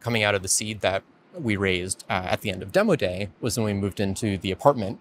Coming out of the seed that we raised uh, at the end of demo day was when we moved into the apartment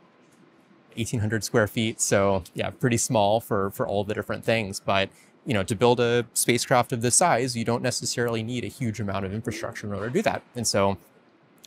1800 square feet. So yeah pretty small for for all the different things. But you know to build a spacecraft of this size you don't necessarily need a huge amount of infrastructure in order to do that. And so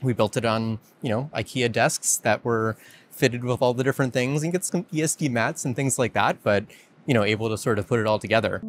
we built it on you know ikea desks that were fitted with all the different things and get some esd mats and things like that but you know able to sort of put it all together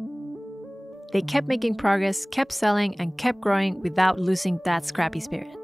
they kept making progress kept selling and kept growing without losing that scrappy spirit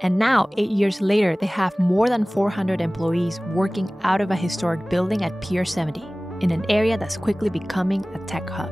and now, eight years later, they have more than 400 employees working out of a historic building at Pier 70 in an area that's quickly becoming a tech hub.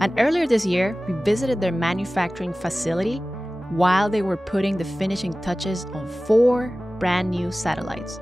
And earlier this year, we visited their manufacturing facility while they were putting the finishing touches on four brand new satellites.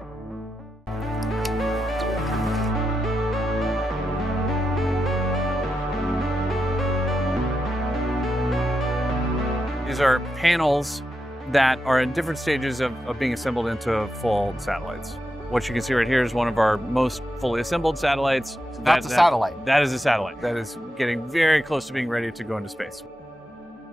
These are panels that are in different stages of, of being assembled into full satellites. What you can see right here is one of our most fully assembled satellites. So that's that, a satellite. That, that is a satellite. That is getting very close to being ready to go into space.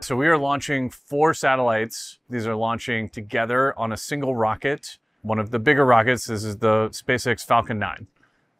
So we are launching four satellites. These are launching together on a single rocket. One of the bigger rockets, this is the SpaceX Falcon 9.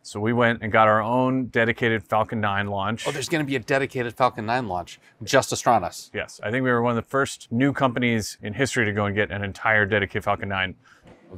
So we went and got our own dedicated Falcon 9 launch. Oh, there's going to be a dedicated Falcon 9 launch, just Astranis. Yes, I think we were one of the first new companies in history to go and get an entire dedicated Falcon 9.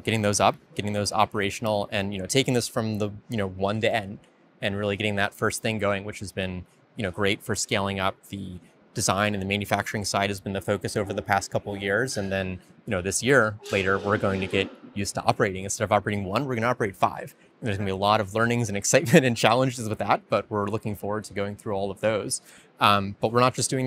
Getting those up, getting those operational, and you know, taking this from the you know one to end, and really getting that first thing going, which has been you know great for scaling up the design and the manufacturing side has been the focus over the past couple years, and then you know this year later we're going to get used to operating. Instead of operating one, we're going to operate five. And there's going to be a lot of learnings and excitement and challenges with that, but we're looking forward to going through all of those. Um, but we're not just doing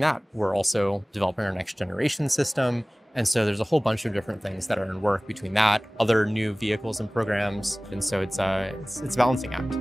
that. We're also developing our next generation system. And so there's a whole bunch of different things that are in work between that, other new vehicles and programs. And so it's, uh, it's, it's a balancing act.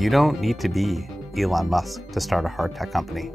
You don't need to be Elon Musk to start a hard tech company.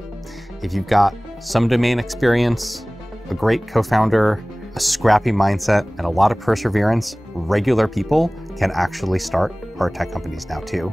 If you've got some domain experience, a great co-founder, a scrappy mindset, and a lot of perseverance, regular people can actually start hard tech companies now too.